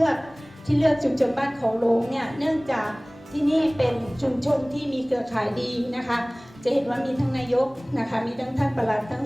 ลือกที่เลือกชุมชนบ้านของโลงเนี่ยเนื่องจากที่นี่เป็นชุมชนที่มีเครือข่ายดีนะคะ จะเห็นว่ามีทั้งนายกนะคะ มีทั้งท่านประหลัดทั้ง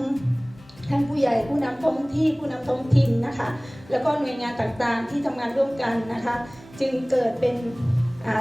ท่านผู้ใหญ่ผู้นำท้องที่ผู้นำท้องถิ่นนะคะ แล้วก็หน่วยงานต่างๆที่ทำงานร่วมกันนะคะ จึงเกิดเป็น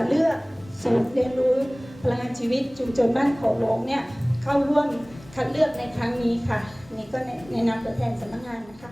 เลือกศูนย์เรียนรู้พลังงานชีวิตชุมชนบ้านเขาหลงเนี่ยเข้าร่วมคัดเลือกในครั้งนี้ค่ะ นี่ก็ในในนามตัวแทนสำนักงานนะคะ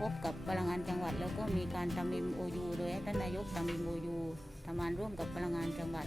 พบกับพลังงานจังหวัด แล้วก็มีการทำ MOU โดยให้ท่านนายกทำ MOU ทำงานร่วมกับพลังงานจังหวัด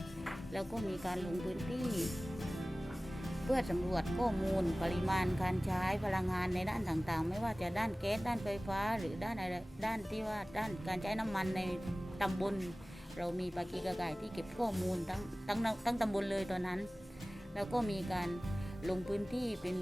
แล้วก็มีการลงพื้นที่ เพื่อสำรวจข้อมูลปริมาณการใช้พลังงานในด้านต่างๆ ไม่ว่าจะด้านแก๊สด้านไฟฟ้า หรือด้านอะไรด้านที่ว่าด้านการใช้น้ำมันในตำบลเรามีปากีกระไก่ที่เก็บข้อมูลทั้งทั้งทั้งตำบลเลยตอนนั้น แล้วก็มีการลงพื้นที่เป็น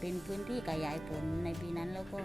เป็นพื้นที่ขยายผลในปีนั้นแล้วก็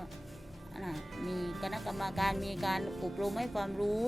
นะมีคณะกรรมการมีการอบรมให้ความรู้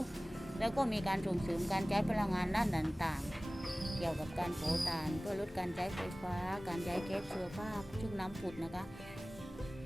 แล้วก็มีการส่งเสริมการใช้พลังงานด้านต่างๆ เกี่ยวกับการเผาถ่าน เพื่อลดการใช้ไฟฟ้า การใช้แก๊สเชื้อผ้าชุกน้ำผุดนะคะ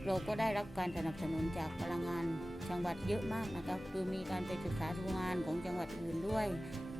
เราก็ได้รับการสนับสนุนจากพลังงานจังหวัดเยอะมากนะคะคือมีการไปศึกษาดูงานของจังหวัดอื่นด้วย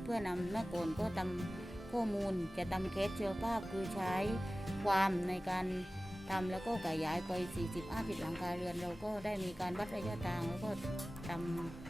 เพื่อนำเมื่อก่อนก็ทำข้อมูลจะทำแก๊สเชื้อผ้าคือใช้ความในการ ทำแล้วก็ขยายไป 40 50หลังคาเรือน เราก็ได้มีการวัดระยะทางแล้วก็ท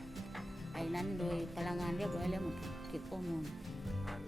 ำไอ้นั้นโดยพลังงานเรียบร้อยแล้วหมดเก็บข้อมูล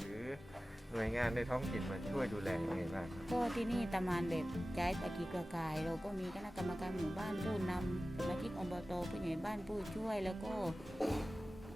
หรือหน่วยงานในท้องถิ่นมาช่วยดูแลยังไงบ้างครับก็ที่นี่ทำงานแบบใช้ปฏิเครือข่าย เราก็มีคณะกรรมการหมู่บ้านผู้นำสมาชิกอบตผู้ใหญ่บ้านผู้ช่วยแล้วก็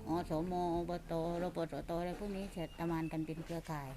อสมอบตรปสตอะไรพวกนี้จะทำงานกันเป็นเครือข่าย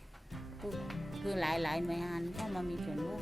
ทุกคือหลายหลายๆหน่วยงานเข้ามามีส่วนร่วม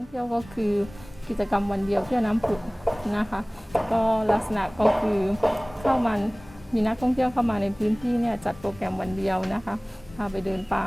องเที่ยวก็คือกิจกรรมวันเดียวเที่ยวน้ำผุดนะคะ ก็ลักษณะก็คือเข้ามามีนักท่องเที่ยวเข้ามาในพื้นที่เนี่ยจัดโปรแกรมวันเดียวนะคะพาไปเดินป่า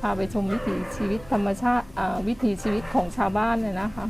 พาไปชมวิถีชีวิตธรรมชาติวิถีชีวิตของชาวบ้านเนี่ยนะคะ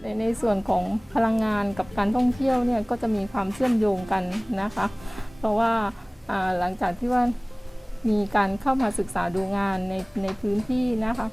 ในในส่วนของพลังงานกับการท่องเที่ยวเนี่ยก็จะมีความเชื่อมโยงกันนะคะ เพราะว่าหลังจากที่ว่า มีการเข้ามาศึกษาดูงานในในพื้นที่นะคะ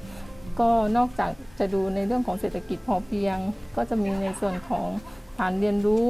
ก็นอกจากจะดูในเรื่องของเศรษฐกิจพอเพียง ก็จะมีในส่วนของฐานเรียนรู้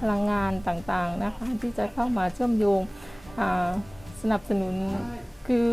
พลังงานต่างๆนะคะที่จะเข้ามาเชื่อมโยงสนับสนุนคือ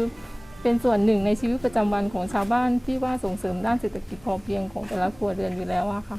เป็นส่วนหนึ่งในชีวิตประจำวันของชาวบ้านที่ว่าส่งเสริมด้านเศรษฐกิจพอเพียงของแต่ละครัวเรือนอยู่แล้วอะค่ะ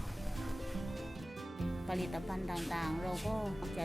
ผลิตภัณฑ์ต่างๆ เราก็จะ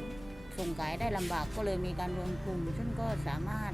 ส่งขายได้ลำบากก็เลยมีการรวมกลุ่ม ซึ่งก็สามารถ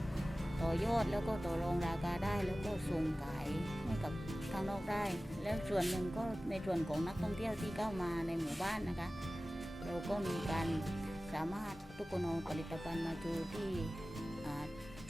ต่อยอดแล้วก็ต่อรองราคาได้แล้วก็ส่งขายให้กับทางนอกได้ แล้วส่วนหนึ่งก็ในส่วนของนักท่องเที่ยวที่เข้ามาในหมู่บ้านนะคะเราก็มีการสามารถทุกคนเอาผลิตภัณฑ์มาดูที่อ่า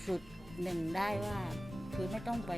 จุดหนึ่งได้ว่าคือไม่ต้องไป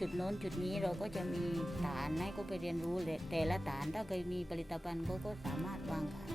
จุดโน้นจุดนี้เราก็จะมีฐานให้ก็ไปเรียนรู้แต่ละฐานถ้าเคยมีผลิตภัณฑ์เขาก็สามารถวางขาย